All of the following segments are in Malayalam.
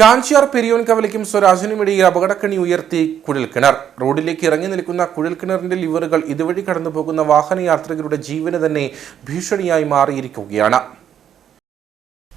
കാഞ്ചിയാർ പെരിയോൻ കവലയ്ക്കും സ്വരാജിനും ഇടയിൽ അപകടക്കണി ഉയർത്തി കുഴൽക്കിണർ. റോഡിലേക്ക് ഇറങ്ങി നിൽക്കുന്ന കുഴൽക്കിണറിന്റെ ലിവറുകൾ ഇതുവഴി കടന്നു പോകുന്ന വാഹനയാത്രികരുടെ ജീവന് തന്നെ ഭീഷണിയായി മാറിയിരിക്കുകയാണ്.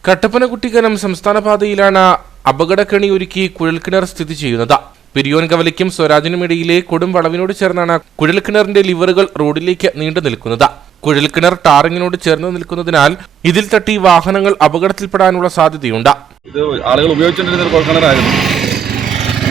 കട്ടപ്പനകുട്ടിക്കനം സംസ്ഥാന പാതയിലാണ് അപകടക്കണി ഒരുക്കി കുഴൽക്കിണർ സ്ഥിതി ചെയ്യുന്നത്. പെരിയോൻ കവലയ്ക്കും സ്വരാജിനും ഇടയിലെ കൊടും വളവിനോട് ചേർന്നാണ് കുഴൽക്കിണറിന്റെ ലിവറുകൾ റോഡിലേക്ക് നീണ്ടു നിൽക്കുന്നത്. കുഴൽക്കിണർ ടാറിങ്ങിനോട് ചേർന്ന് നിൽക്കുന്നതിനാൽ ഇതിൽ തട്ടി വാഹനങ്ങൾ അപകടത്തിൽപ്പെടാനുള്ള സാധ്യതയുണ്ട്. ഇത് ആളുകൾ ഉപയോഗിച്ചുകൊണ്ടിരുന്ന ഒരു കുഴൽക്കിണറായിരുന്നു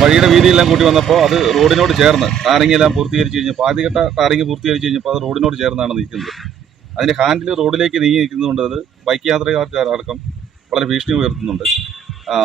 വഴിയുടെ വീതിയെല്ലാം കൂട്ടി വന്നപ്പോൾ അത് റോഡിനോട് ചേർന്ന് ടാറിംഗ് എല്ലാം പൂർത്തീകരിച്ച് കഴിഞ്ഞപ്പോൾ ആദ്യഘട്ട ടാറിംഗ് പൂർത്തീകരിച്ച് കഴിഞ്ഞപ്പോൾ അത് റോഡിനോട് ചേർന്നാണ് നിൽക്കുന്നത്. അതിന്റെ ഹാൻഡിൽ റോഡിലേക്ക് നീങ്ങി നിൽക്കുന്നതുകൊണ്ട് അത് ബൈക്ക് യാത്രക്കാർക്ക് അടക്കം വളരെ ഭീഷണി ഉയർത്തുന്നുണ്ട്.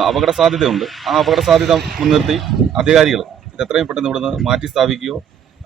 അപകട സാധ്യതയുണ്ട് ആ അപകട സാധ്യത മുൻനിർത്തി അധികാരികൾ ഇത് എത്രയും പെട്ടെന്ന് ഇവിടുന്ന് മാറ്റി സ്ഥാപിക്കുകയോ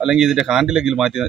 അല്ലെങ്കിൽ ഇതിന്റെ ഹാൻഡിലെങ്കിലും മാറ്റി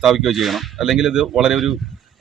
സ്ഥാപിക്കുകയോ ചെയ്യണം. അല്ലെങ്കിൽ ഇത് വളരെ ഒരു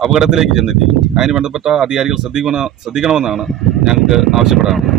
അപകടത്തിലേക്ക് ചെന്നെത്തി. അതിന് ബന്ധപ്പെട്ട അധികാരികൾ ശ്രദ്ധിക്കണം ശ്രദ്ധിക്കണമെന്നാണ് ഞങ്ങൾക്ക് ആവശ്യപ്പെടാറുണ്ട്.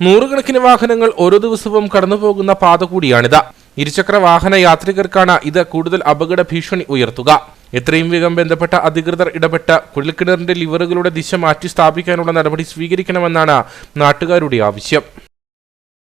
നൂറുകണക്കിന് വാഹനങ്ങൾ ഓരോ ദിവസവും കടന്നുപോകുന്ന പാത കൂടിയാണിത്. ഇരുചക്ര വാഹന യാത്രികർക്കാണ് ഇത് കൂടുതൽ അപകട ഭീഷണി ഉയർത്തുക. എത്രയും വേഗം ബന്ധപ്പെട്ട അധികൃതർ ഇടപെട്ട് കുഴൽക്കിണറിന്റെ ലിവറുകളുടെ ദിശ മാറ്റി സ്ഥാപിക്കാനുള്ള നടപടി സ്വീകരിക്കണമെന്നാണ് നാട്ടുകാരുടെ ആവശ്യം.